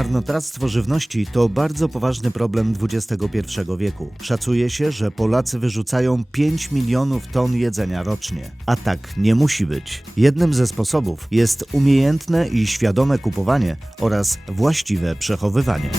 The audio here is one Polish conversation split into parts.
Marnotrawstwo żywności to bardzo poważny problem XXI wieku. Szacuje się, że Polacy wyrzucają 5 milionów ton jedzenia rocznie. A tak nie musi być. Jednym ze sposobów jest umiejętne i świadome kupowanie oraz właściwe przechowywanie.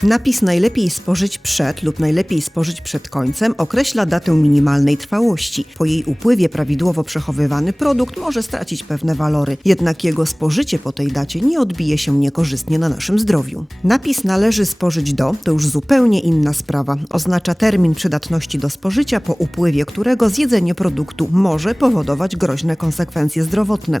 Napis najlepiej spożyć przed lub najlepiej spożyć przed końcem określa datę minimalnej trwałości. Po jej upływie prawidłowo przechowywany produkt może stracić pewne walory, jednak jego spożycie po tej dacie nie odbije się niekorzystnie na naszym zdrowiu. Napis należy spożyć do to już zupełnie inna sprawa. Oznacza termin przydatności do spożycia, po upływie którego zjedzenie produktu może powodować groźne konsekwencje zdrowotne.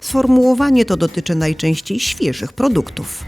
Sformułowanie to dotyczy najczęściej świeżych produktów.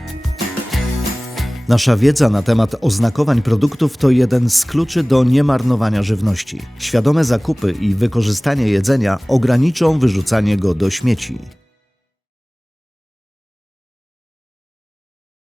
Nasza wiedza na temat oznakowań produktów to jeden z kluczy do niemarnowania żywności. Świadome zakupy i wykorzystanie jedzenia ograniczą wyrzucanie go do śmieci.